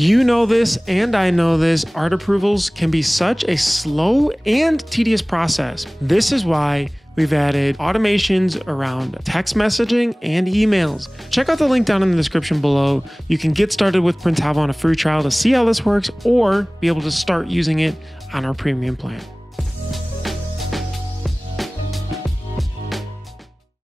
You know this, and I know this. Art approvals can be such a slow and tedious process. This is why we've added automations around text messaging and emails. Check out the link down in the description below. You can get started with Printavo on a free trial to see how this works or be able to start using it on our premium plan.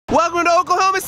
Welcome to Oklahoma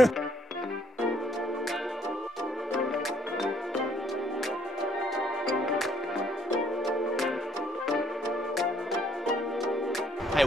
City!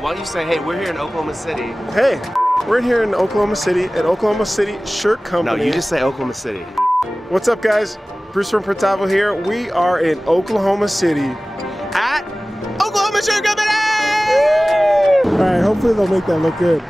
why don't you say, hey, we're here in Oklahoma City. Hey, we're in here in Oklahoma City at Oklahoma City Shirt Company. No, you just say Oklahoma City. What's up, guys? Bruce from Printavo here. We are in Oklahoma City. At Oklahoma Shirt Company! All right, hopefully they'll make that look good.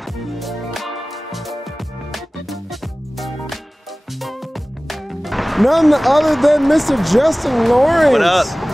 None other than Mr. Justin Lawrence. What up?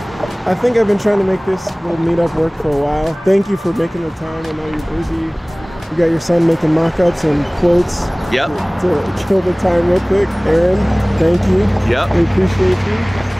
I think I've been trying to make this little meetup work for a while. Thank you for making the time. I know you're busy. You got your son making mock-ups and quotes Yep. to kill the time real quick. Aaron, thank you. Yep. We appreciate you.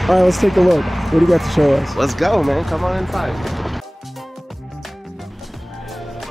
All right, let's take a look. What do you got to show us? Let's go, man. Come on inside.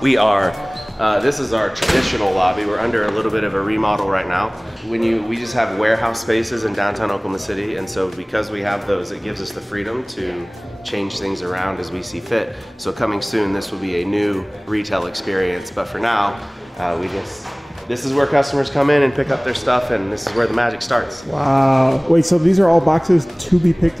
We are. Uh, this is our traditional lobby. We're under a little bit of a remodel right now. When you, we just have warehouse spaces in downtown Oklahoma City, and so because we have those, it gives us the freedom to change things around as we see fit. So coming soon, this will be a new retail experience. But for now, uh, we just this is where customers come in and pick up their stuff, and this is where the magic starts. Wow. Wait, so these are all boxes to be picked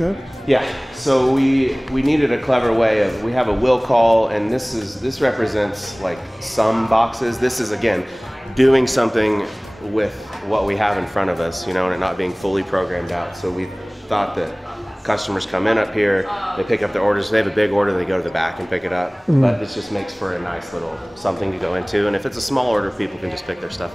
up? Yeah. So we we needed a clever way of we have a will call and this is this represents like some boxes. This is again doing something with what we have in front of us, you know, and it not being fully programmed out. So we thought that customers come in up here, they pick up their orders. They have a big order, they go to the back and pick it up. But this just makes for a nice little something to go into. And if it's a small order, people can just pick their stuff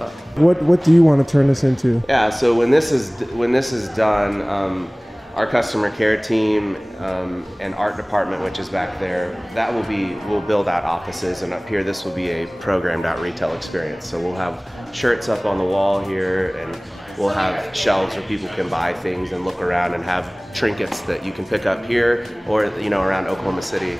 up. What What do you want to turn this into? Yeah, so when this is when this is done, um, our customer care team um, and art department, which is back there, that will be we'll build out offices, and up here this will be a programmed out retail experience. So we'll have shirts up on the wall here, and we'll have shelves where people can buy things and look around and have trinkets that you can pick up here or you know around Oklahoma City.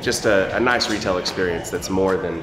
Just a, a nice retail experience that's more than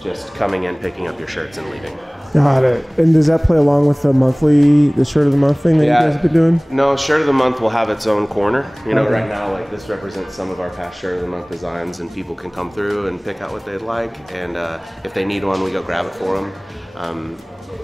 just coming in, picking up your shirts and leaving. Got it. And does that play along with the monthly, the shirt of the month thing that you guys have been doing? No, shirt of the month will have its own corner. You know, Okay. right now, like this represents some of our past shirt of the month designs, and people can come through and pick out what they'd like. And uh, if they need one, we go grab it for them. Um,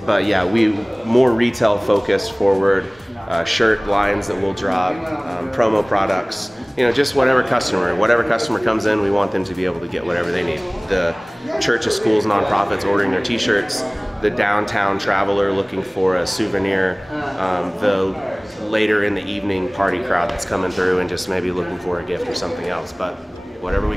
but yeah, we more retail focused, forward uh, shirt lines that we'll drop, um, promo products. You know, just whatever customer, whatever customer comes in, we want them to be able to get whatever they need. The churches, schools, nonprofits ordering their T-shirts, the downtown traveler looking for a souvenir, um, the later in the evening party crowd that's coming through and just maybe looking for a gift or something else. But whatever we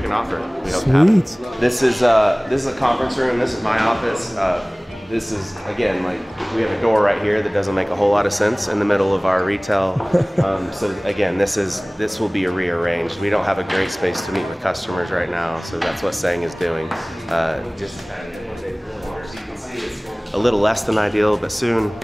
can offer, we hope to have. it. Sweet. This is uh, this is a conference room. This is my office. Uh, this is again like we have a door right here that doesn't make a whole lot of sense in the middle of our retail. Um, so again, this is this will be a rearranged. We don't have a great space to meet with customers right now, so that's what Sang is doing. Uh, just as you can see, it's a little less than ideal, but soon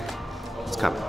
it's coming.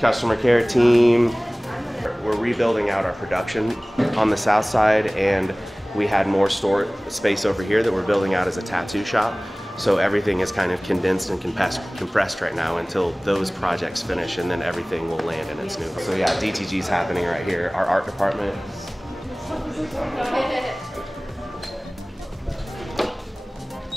customer care team. We're rebuilding out our production on the south side, and we had more store space over here that we're building out as a tattoo shop. So everything is kind of condensed and compressed, compressed right now until those projects finish, and then everything will land in its new. So yeah, DTG is happening right here. Our art department.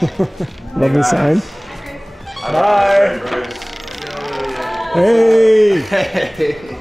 Lovely sign. Bye. Hey,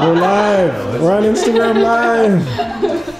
we're live. We're on Instagram Live.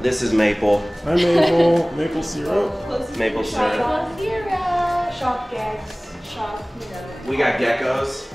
This is maple, I'm Maple. Maple syrup. maple syrup. Zero. Shop gags. Shop, you know. We got geckos.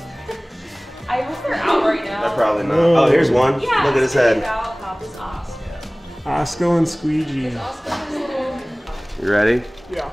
I hope they're out right now. They're probably not. Oh, here's one. Yeah. Look at his head. About, Pop is. Osco and Squeegee. Oscar has a little. You ready? Yeah.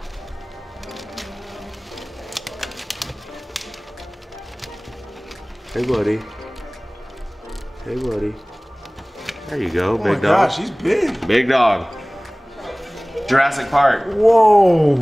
Hey, buddy. Hey, buddy. There you go, Oh my big dog. gosh, he's big. Big dog. Jurassic Park. Whoa.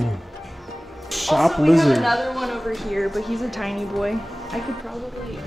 Shop also, we have another one over here, but he's a tiny boy. I could probably.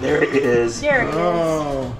There it is. There it is. Oh.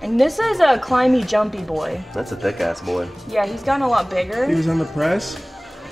And this is a climby, jumpy boy. That's a thick ass boy. Yeah, he's gotten a lot bigger. He was on the press.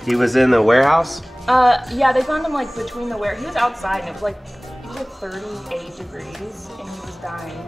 He was in the warehouse. Uh, yeah, they found him like between the where he was outside, and it was like it was like 38 degrees, and he was dying.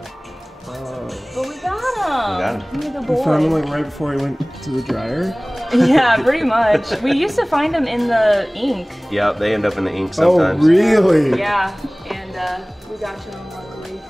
Oh. But we got him. We got him. He's a We found him like right before he went to the dryer. yeah, pretty much. We used to find them in the ink. Yeah, they end up in the ink sometimes. Oh, sometimes. really? Yeah, and uh, we got to him luckily.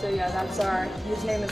So yeah, that's our. His name is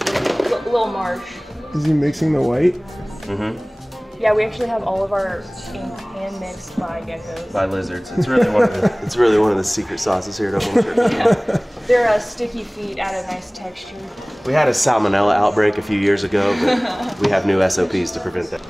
Lil, Lil Marsh. Is he mixing the white? Mm-hmm. Yeah, we actually have all of our ink hand mixed by geckos. By lizards. It's really one of the. It's really one of the secret sauces here at Open Their uh, sticky feet add a nice texture. We had a salmonella outbreak a few years ago, but we have new SOPs to prevent that.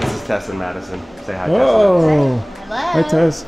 This is Tess and Madison. Say hi, Oh. Hello. Hi, Tess.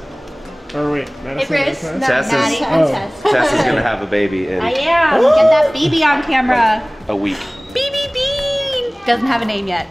Or wait, Hey, Madison. Bruce. Tess? No, Tess is- Maddie. I'm Oh. Tess. Tess. Tess is gonna have a baby in I am. Get that baby on camera. a week. BB Bean. Doesn't have a name yet.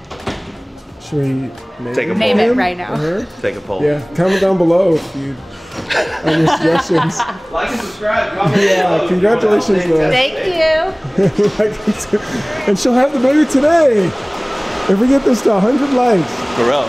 Should we name, Take a? Name it right now. Or her? Take a poll. Yeah, comment down below if you have your suggestions. Like and subscribe. Comment Yeah, below. congratulations, though. Thank you. and she'll have the baby today. If we get this to 100 likes. For real.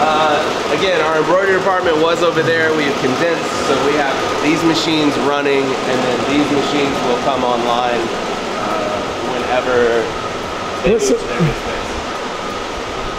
Uh, again, our embroidery department was over there. We have condensed, so we have these machines running, and then these machines will come online uh, whenever they What's move it- to their new space.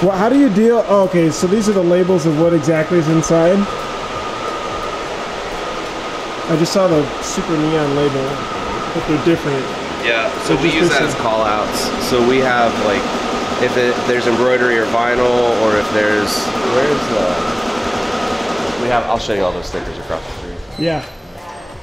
Well, how do you deal? Oh, okay, so these are the labels of what exactly is inside. I just saw the super neon label, but they're different. Yeah, so we use that as call outs. So we have like, if it, there's embroidery or vinyl, or if there's, where's the, we have, I'll show you all those stickers across the street. Yeah.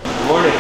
Good morning.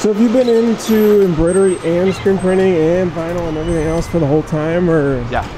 So have you been into embroidery and screen printing and vinyl and everything else for the whole time, or? Yeah.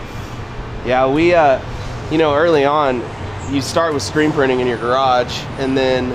Yeah, we, uh, you know, early on, you start with screen printing in your garage, and then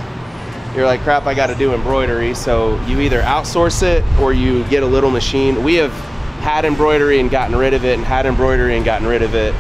you're like, crap, I got to do embroidery. So you either outsource it or you get a little machine. We have had embroidery and gotten rid of it, and had embroidery and gotten rid of it.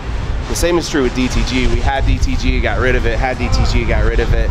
The same is true with DTG. We had DTG, got rid of it, had DTG, got rid of it.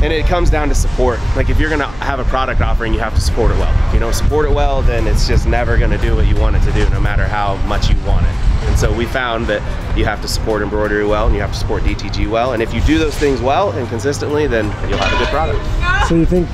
And it comes down to support. Like if you're gonna have a product offering, you have to support it well. If you don't support it well, then it's just never gonna do what you want it to do, no matter how much you want it. And so we found that you have to support embroidery well, and you have to support DTG well. And if you do those things well and consistently, then you'll have a good product. So you think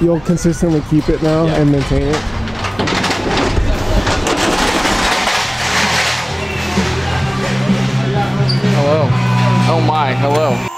you'll consistently keep it now and maintain it? Hello. Oh my, hello.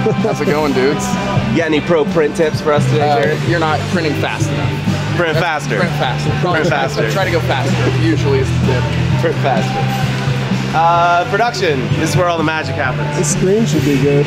How's it going, dudes? You got any pro print tips for us today, Uh, Jared? you're not printing fast enough. Print faster. Print faster. Print try- faster. Try to go faster. Usually is the tip. Print faster. Uh, production. This is where all the magic happens. The screen should be good.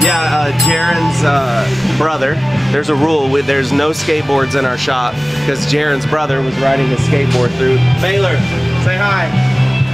Yeah, uh, Jaren's uh, brother. There's a rule with there's no skateboards in our shop because Jaren's brother was riding his skateboard through. Baylor, say hi.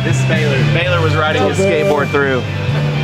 This is Baylor. Baylor was riding his Baylor. skateboard through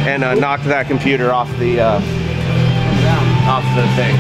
and uh, knocked that computer off the uh, off the thing.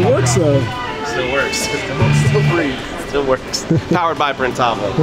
It works though. Still works. Still breathe. Still works. Powered by Printavo.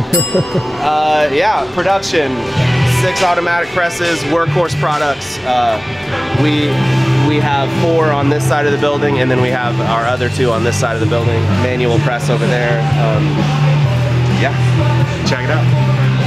uh, yeah, production. Six automatic presses, workhorse products. Uh, we we have four on this side of the building, and then we have our other two on this side of the building. Manual press over there. Um, yeah, check it out.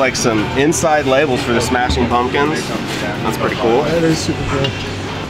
Like some inside labels for the Smashing Pumpkins. That's pretty cool. That is super cool.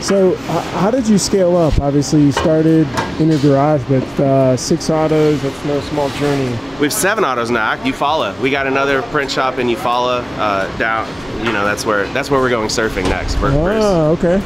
So, how did you scale up? Obviously, you started in your garage with uh, six autos. That's no small journey. We have seven autos now. Eufaula. We got another print shop in Eufaula uh, down. You know, that's where that's where we're going surfing next. We're- Oh, okay.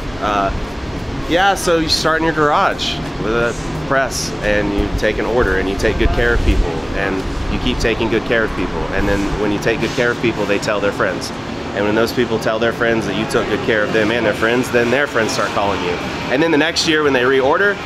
yeah, so you start in your garage with a press, and you take an order, and you take good care of people, and you keep taking good care of people. And then when you take good care of people, they tell their friends. And when those people tell their friends that you took good care of them and their friends, then their friends start calling you. And then the next year when they reorder,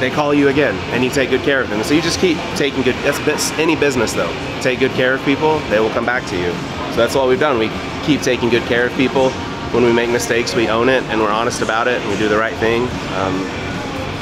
they call you again and you take good care of them. So you just keep taking good, that's any business though. Take good care of people, they will come back to you. So that's what we've done. We keep taking good care of people. When we make mistakes, we own it and we're honest about it and we do the right thing. Um,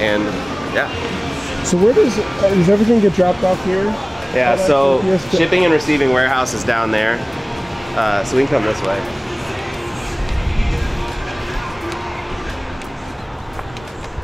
and yeah. So where does does everything get dropped off here? Yeah, so so yes, the- shipping and receiving warehouse is down there. Uh, so we can come this way.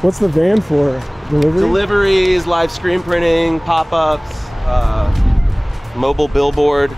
What's the van for? Delivery. Deliveries, live screen printing, pop-ups, uh, mobile billboard.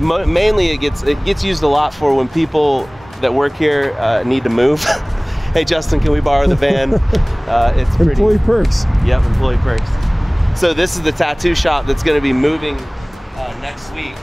Mo- mainly, it gets it gets used a lot for when people that work here uh, need to move. hey, Justin, can we borrow the van? uh, it's pretty. Employee perks. Yep, employee perks. So this is the tattoo shop that's going to be moving uh, next week,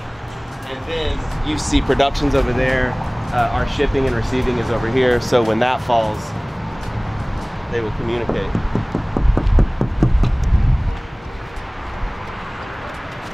and then you see productions over there. Uh, our shipping and receiving is over here. So when that falls, they will communicate.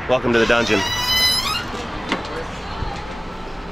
Welcome to the dungeon.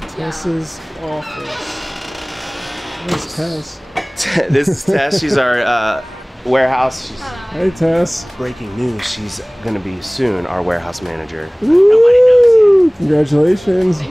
Tess's office. Where's Tess? this is Tess. She's our uh, warehouse. She's Hey Tess. breaking news. She's going to be soon our warehouse manager. Woo! Congratulations.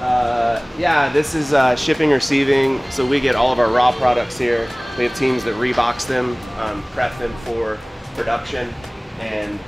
Uh, yeah, this is uh, shipping, receiving. So we get all of our raw products here. We have teams that rebox them, um, prep them for production, and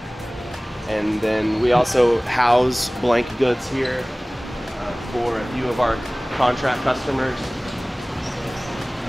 and then we also house blank goods here uh, for a few of our contract customers.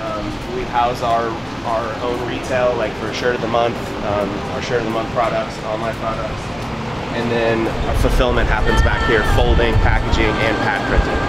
Um, we house our our own retail, like for shirt of the month, um, our shirt of the month products, online products, and then our fulfillment happens back here, folding, packaging, and pad printing.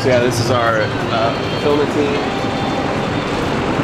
So yeah, this is our uh, fulfillment team,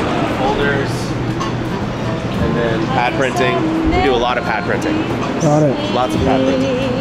uh, folders, and then pad printing. We do a lot of pad printing, Got it. lots of pad printing.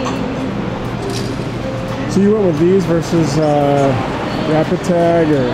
So you went with these versus uh, Rapid Tag or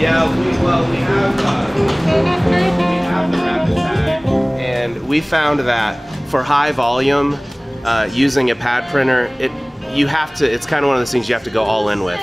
Yeah, we well we have uh, we have the rapid tag, and we found that for high volume, uh, using a pad printer, it you have to. It's kind of one of those things you have to go all in with.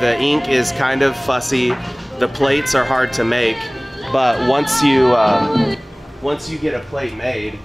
The ink is kind of fussy. The plates are hard to make, but once you uh, once you get a plate made,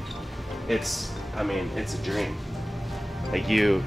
it's I mean it's a dream. Like you,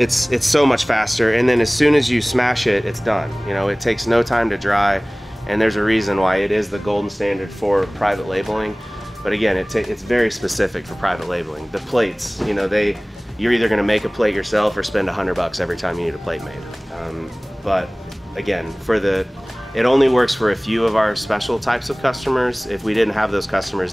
it's it's so much faster and then as soon as you smash it it's done. You know it takes no time to dry and there's a reason why. It is the golden standard for private labeling but again it it's very specific for private labeling. The plates you know they you're either going to make a plate yourself or spend a hundred bucks every time you need a plate made. Um, but again for the it only works for a few of our special types of customers. If we didn't have those customers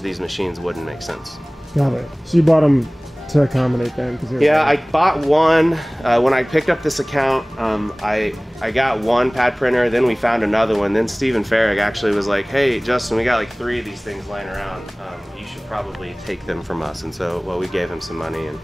these machines wouldn't make sense. Got it. So you bought them to accommodate them Yeah, I bought one uh, when I picked up this account. Um, I I got one pad printer, then we found another one. Then Stephen Farrig actually was like, "Hey, Justin, we got like three of these things lying around. Um, you should probably take them from us." And so, well, we gave him some money, and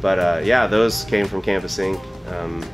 but uh, yeah, those came from Campus Ink, um,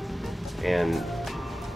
and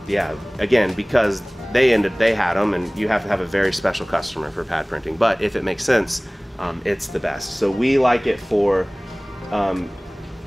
yeah, again because they ended they had them, and you have to have a very special customer for pad printing. But if it makes sense, um, it's the best. So we like it for um,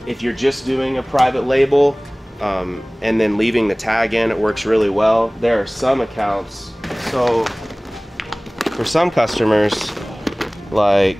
if you're just doing a private label um, and then leaving the tag in, it works really well. There are some accounts, so for some customers, like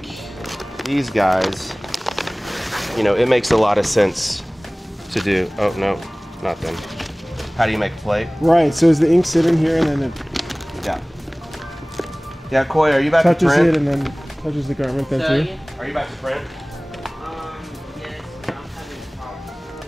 these guys, you know, it makes a lot of sense to do. Oh no, not them. How do you make a plate? right. So is the ink sitting here and then it Yeah. Yeah, Koi, are you about touches to print? it and then touches the garment then too? Are you about to print?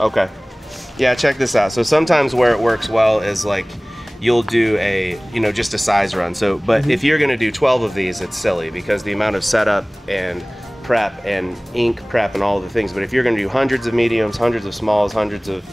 Okay. Yeah, check this out. So sometimes where it works well is like you'll do a, you know, just a size run. So, but if you're going to do 12 of these, it's silly because the amount of setup and prep and ink prep and all the things. But if you're going to do hundreds of mediums, hundreds of smalls, hundreds of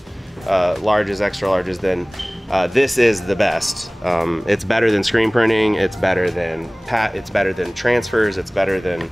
uh, larges, extra larges, then uh, this is the best. Um, it's better than screen printing. It's better than pat. It's better than transfers. It's better than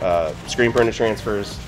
uh, screen printed transfers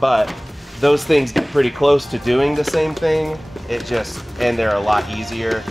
but those things get pretty close to doing the same thing. It just, and they're a lot easier.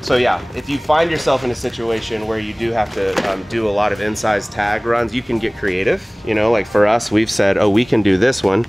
So yeah, if you find yourself in a situation where you do have to um, do a lot of incised tag runs, you can get creative. You know, like for us, we've said, oh, we can do this one.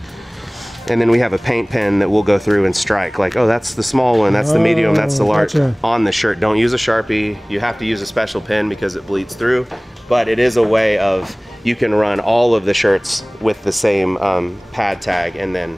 and then we have a paint pen that we'll go through and strike like oh that's the small one that's the medium that's the Oh, large gotcha. on the shirt don't use a sharpie you have to use a special pen because it bleeds through but it is a way of you can run all of the shirts with the same um, pad tag and then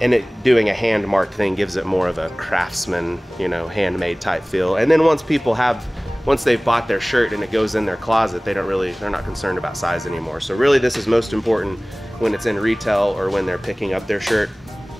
and it doing a hand marked thing gives it more of a craftsman you know handmade type feel. And then once people have once they've bought their shirt and it goes in their closet they don't really they're not concerned about size anymore. So really this is most important when it's in retail or when they're picking up their shirt.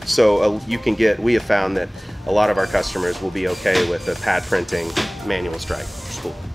So uh, you can get we have found that a lot of our customers will be okay with the pad printing manual strike. Which cool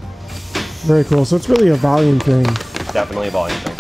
Very cool. So it's really a volume thing. definitely a volume thing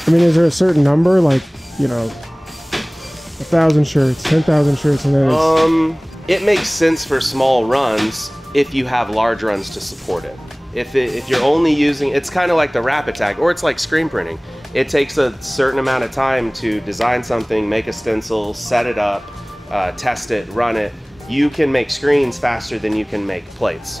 I mean, is there a certain number, like you know, a thousand shirts, ten thousand shirts, and then it's, Um, it makes sense for small runs if you have large runs to support it. If, it, if you're only using, it's kind of like the rapid tag, or it's like screen printing. It takes a certain amount of time to design something, make a stencil, set it up, uh, test it, run it. You can make screens faster than you can make plates.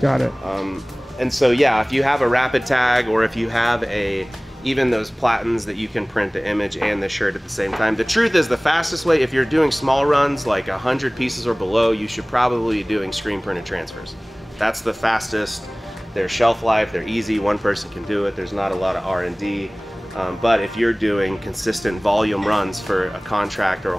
got it. Um, and so yeah, if you have a rapid tag or if you have a even those platens that you can print the image and the shirt at the same time. The truth is the fastest way if you're doing small runs like 100 pieces or below, you should probably be doing screen printed transfers. That's the fastest. They're shelf life, they're easy, one person can do it. There's not a lot of R&D. Um, but if you're doing consistent volume runs for a contract or a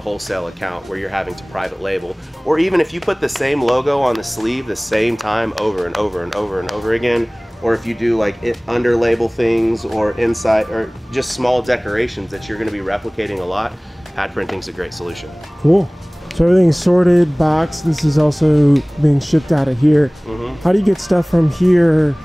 wholesale account where you're having to private label, or even if you put the same logo on the sleeve the same time over and over and over and over again, or if you do like it, under label things or inside or just small decorations that you're going to be replicating a lot, pad printing's a great solution. Cool. So everything's sorted, boxed. This is also being shipped out of here. Mm-hmm. How do you get stuff from here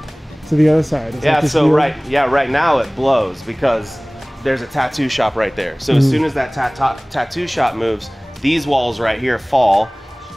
to the other side? That Yeah, just so right, yeah, right now it blows because there's a tattoo shop right there. So as soon as that tat- ta- tattoo shop moves, these walls right here fall.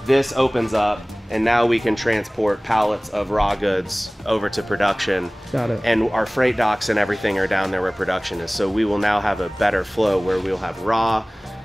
This opens up, and now we can transport pallets of raw goods over to production. Got it. And our freight docks and everything are down there where production is. So we will now have a better flow where we'll have raw,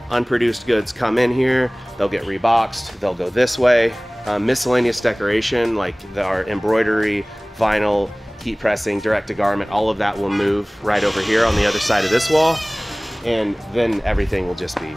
unproduced goods come in here. They'll get reboxed. They'll go this way. Uh, miscellaneous decoration like the, our embroidery, vinyl, heat pressing, direct to garment, all of that will move right over here on the other side of this wall. And then everything will just be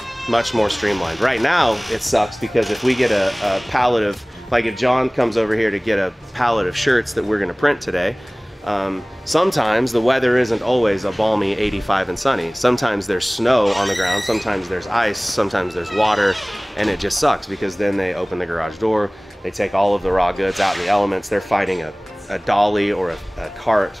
much more streamlined. Right now, it sucks because if we get a, a pallet of, like if John comes over here to get a pallet of shirts that we're gonna print today, um, sometimes the weather isn't always a balmy 85 and sunny. Sometimes there's snow on the ground, sometimes there's ice, sometimes there's water, and it just sucks because then they open the garage door, they take all of the raw goods out in the elements, they're fighting a, a dolly or a, a cart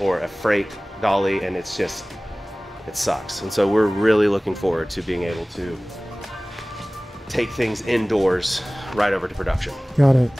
or a freight dolly, and it's just, it sucks. And so we're really looking forward to being able to take things indoors right over to production. Got it.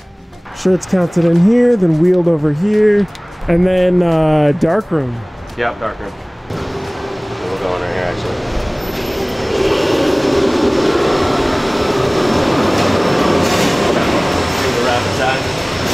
Shirts counted in here, then wheeled over here, and then uh, darkroom. Yep, dark room. We'll go in right here actually.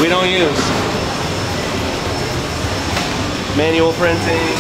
We don't use manual printing.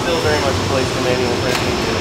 Still very much a place for manual printing. in a,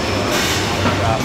uh.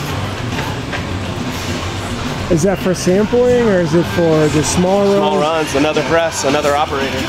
Is that for sampling or is it for just small runs? Small runs, another press, another operator.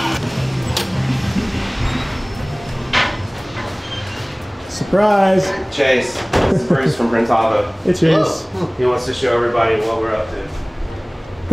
Surprise! Chase, this is Bruce from Printavo. Hey Chase. He wants to show everybody what we're up to.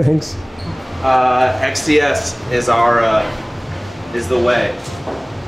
Thanks. Uh, XTS is our uh, is the way.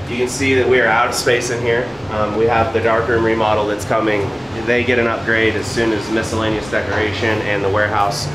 You can see that we are out of space in here. Um, we have the darkroom remodel that's coming. They get an upgrade as soon as miscellaneous decoration and the warehouse.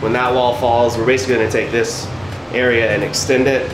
When that wall falls, we're basically going to take this area and extend it.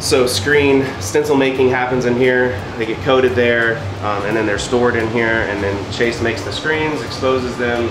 So screen stencil making happens in here. They get coated there, um, and then they're stored in here. And then Chase makes the screens, exposes them,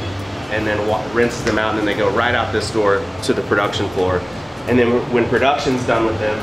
and then rinses them out. And then they go right out this door to the production floor. And then when production's done with them,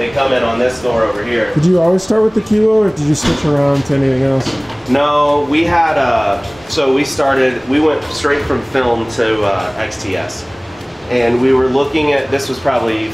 they come in on this door over here. Did you always start with the Kiwo or did you switch around to anything else? No, we had uh so we started we went straight from film to uh, XTS. And we were looking at this was probably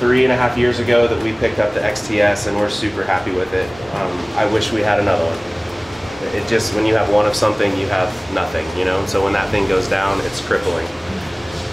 three and a half years ago that we picked up the XTS and we're super happy with it. Um, I wish we had another one. It just when you have one of something you have nothing, you know? So when that thing goes down, it's crippling.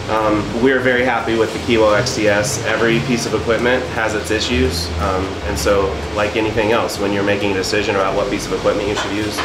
Um, we're very happy with the Kiwo XTS. Every piece of equipment has its issues, um, and so like anything else, when you're making a decision about what piece of equipment you should use,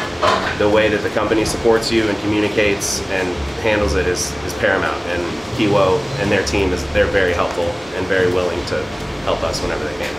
the way that the company supports you and communicates and handles it is, is paramount. And Kiwo and their team is they're very helpful and very willing to help us whenever they can.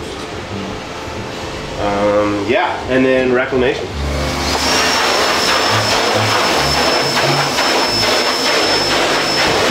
Um, yeah, and then reclamation.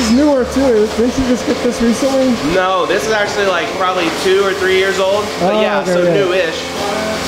Is newer too. Didn't you just get this recently? No, this is actually like probably two or three years old. But Oh, yeah, okay, so yeah. newish.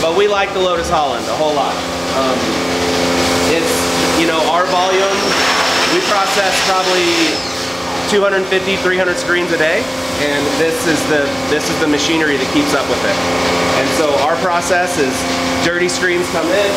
But we like the Lotus Holland a whole lot. Um, it's, you know, our volume, we process probably 250, 300 screens a day. And this is the this is the machinery that keeps up with it. And so our process is dirty screens come in.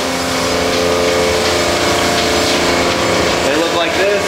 They look like this.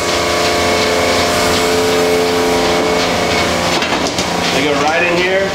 They go right in here.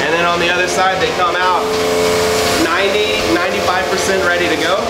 And then on the other side, they come out 90, 95% ready to go.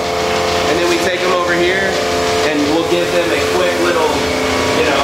And then we take them over here and we'll give them a quick little, you know,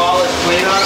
polish cleanup.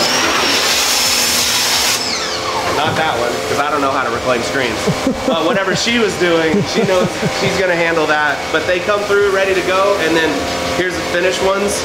Not that one, because I don't know how to reclaim screens. but whatever she was doing, she knows she's gonna handle that. But they come through ready to go, and then here's the finished ones.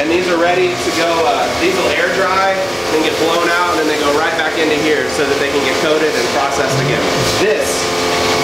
And these are ready to go, uh, these will air dry, then get blown out, and then they go right back into here so that they can get coated and processed again. This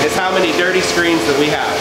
is how many dirty screens that we have.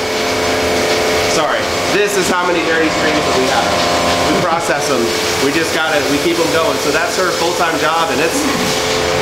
Sorry, this is how many dirty screens that we have. We process them. We just gotta, we keep them going. So that's her full-time job, and it's,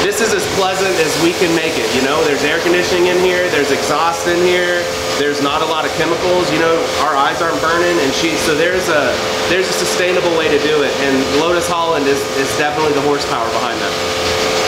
this is as pleasant as we can make it. You know, there's air conditioning in here, there's exhaust in here, there's not a lot of chemicals. You know, our eyes aren't burning, and she, so there's a, there's a sustainable way to do it. And Lotus Holland is, is definitely the horsepower behind that.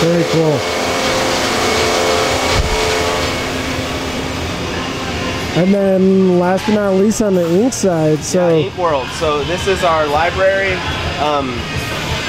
Very cool. And then last but not least on the ink side, so Yeah, Ink World. So this is our library. Um,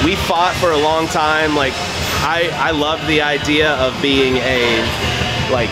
we fought for a long time. Like, I I love the idea of being a like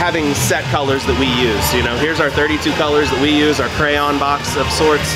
having set colors that we use. You know, here's our 32 colors that we use, our crayon box of sorts,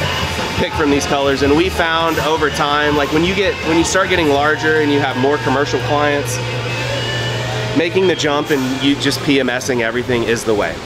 pick from these colors. And we found over time, like when you get when you start getting larger and you have more commercial clients, making the jump and you just PMSing everything is the way.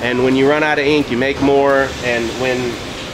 And when you run out of ink, you make more. And when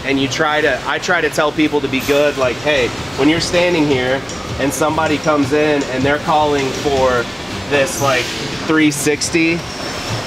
and you try to, I try to tell people to be good. Like, hey, when you're standing here and somebody comes in and they're calling for this like 360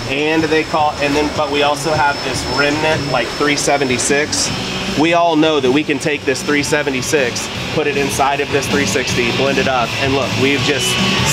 and they call and then but we also have this remnant like 376 we all know that we can take this 376 put it inside of this 360 blend it up and look we've just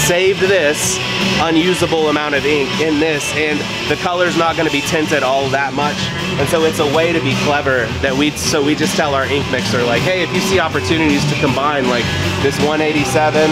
saved this unusable amount of ink in this and the color's not going to be tinted all that much. And so it's a way to be clever that we so we just tell our ink mixer like hey if you see opportunities to combine like this 187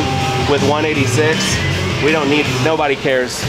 with 186 we don't need nobody cares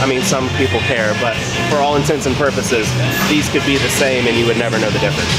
I mean, some people care, but for all intents and purposes, these could be the same and you would never know the difference.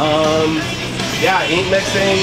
Um, yeah, ink mixing.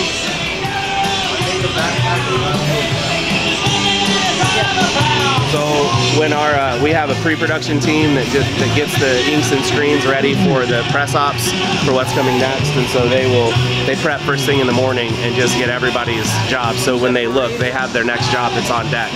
So when our uh, we have a pre-production team that just that gets the inks and screens ready for the press ops for what's coming next, and so they will they prep first thing in the morning and just get everybody's job. So when they look, they have their next job that's on deck,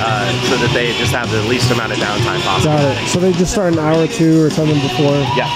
uh, so that they just have the least amount of downtime possible. got it. So they just start an hour or two or something before. Yeah,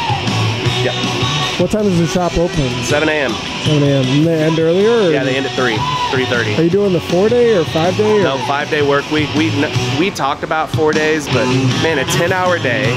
yeah. What time does the shop open? 7 a.m. 7 a.m. And they end earlier? Or Yeah, they end at 3, 3:30. Are you doing the four day or five day? No, five day work week. We we talked about four days, but man, a 10 hour day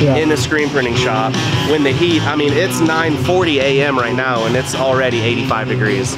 Yeah. in the screen printing shop when the heat. I mean, it's 9:40 a.m. right now, and it's already 85 degrees.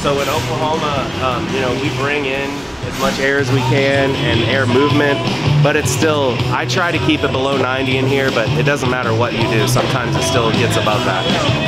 So in Oklahoma, um, you know, we bring in as much air as we can and air movement, but it's still. I try to keep it below 90 in here, but it doesn't matter what you do. Sometimes it still gets above that.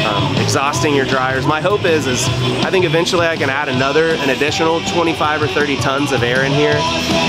Um, exhausting your dryers. My hope is, is I think eventually I can add another, an additional 25 or 30 tons of air in here,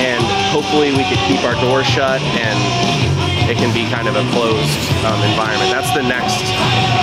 and hopefully we could keep our doors shut and it can be kind of a closed um, environment. That's the next.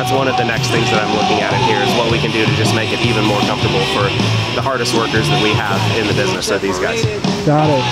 That's one of the next things that I'm looking at in here is what we can do to just make it even more comfortable for the hardest workers that we have in the business. So these guys. Got it.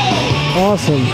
Awesome.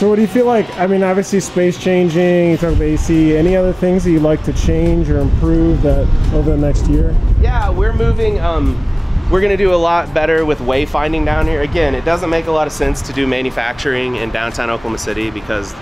So what do you feel like? I mean, obviously space changing. You talk about AC. Any other things that you'd like to change or improve that over the next year? Yeah, we're moving. Um, we're gonna do a lot better with wayfinding down here. Again, it doesn't make a lot of sense to do manufacturing in downtown Oklahoma City because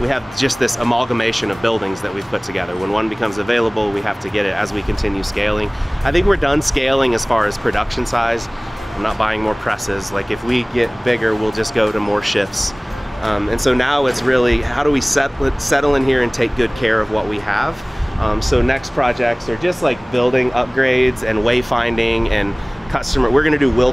we have just this amalgamation of buildings that we've put together. When one becomes available, we have to get it as we continue scaling. I think we're done scaling as far as production size. I'm not buying more presses. Like if we get bigger, we'll just go to more shifts. Um, and so now it's really how do we settle, settle in here and take good care of what we have. Um, so next projects are just like building upgrades and wayfinding and customer. We're gonna do will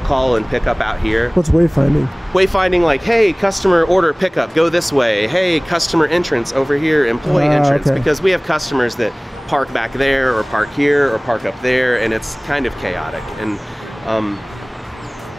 call and pickup out here. What's wayfinding? Wayfinding like, hey, customer order pickup, go this way. Hey, customer entrance over here, employee Ah, entrance. okay. Because we have customers that park back there or park here or park up there and it's kind of chaotic. And um,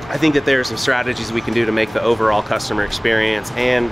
I think that there are some strategies we can do to make the overall customer experience and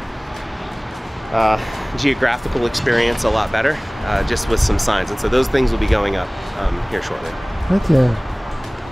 uh, geographical experience a lot better, uh, just with some signs. And so those things will be going up um, here shortly. Heck yeah.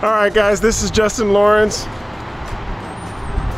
All right, guys. This is Justin Lawrence.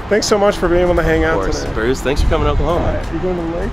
Thanks so much for being able to hang Of out course, today. Bruce, thanks for coming to Oklahoma. All right, you going to the lake?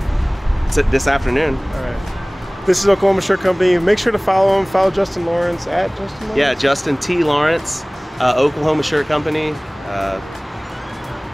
It's this afternoon. All right. This is Oklahoma Shirt Company. Make sure to follow him. Follow Justin Lawrence at Justin Lawrence. Yeah, Justin T. Lawrence, uh, Oklahoma Shirt Company, uh,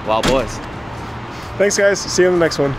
Wild Boys. Thanks, guys. See you in the next one.